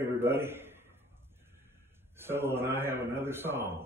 everybody. Solo and I have another song.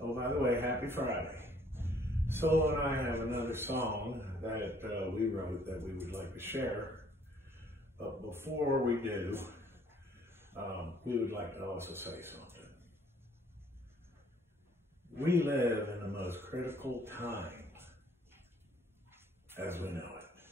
Oh, by the way, happy Friday. Solo and I have another song that uh, we wrote that we would like to share. But before we do, um, we would like to also say something. We live in the most critical time as we know it.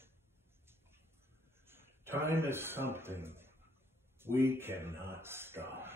Time is something we cannot stop.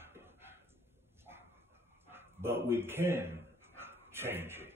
But we can change it.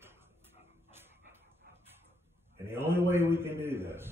And the only way we can do this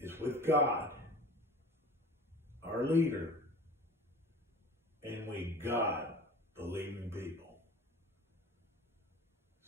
is with God, our leader, and we God believing people.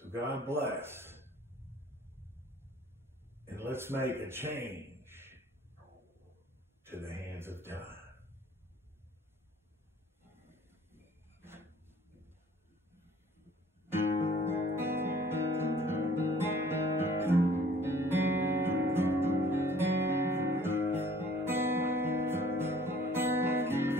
So God bless. And let's make a change to the hands of time.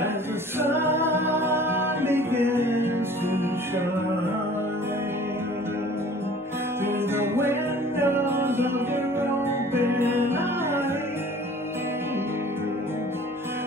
As the sun begins to shine through the windows of your open eyes,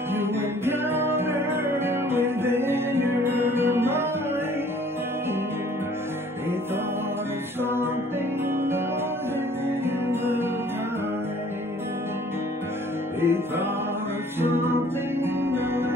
you encounter within your mind a thought of something than the time. A thought of something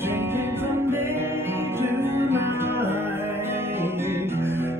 changing from day to night.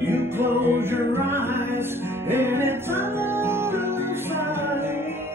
You close your eyes and it's out of sight.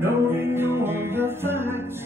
Don't the facts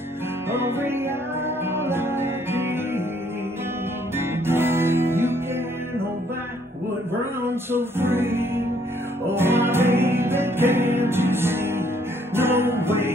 of reality. You can't hold run so free. Oh, my baby, can't you see? No way,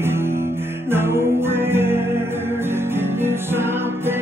nowhere can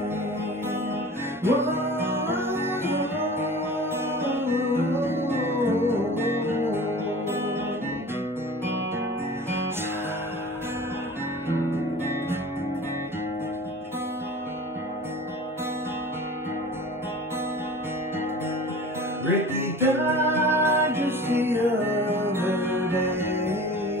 died just the other day.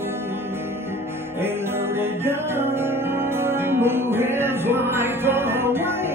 A loaded gun blew his life away.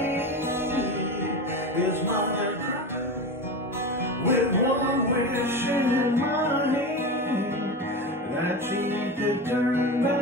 His mother cried with one wish in mind that she could turn back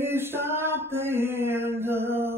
you stop the hands of.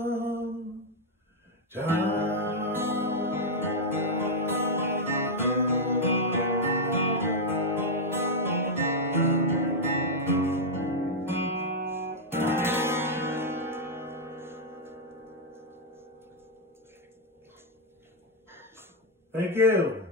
Thank you.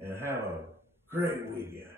And have a great weekend.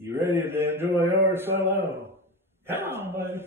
You ready to enjoy your solo? Come on, buddy.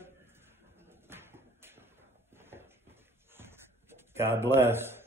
God bless.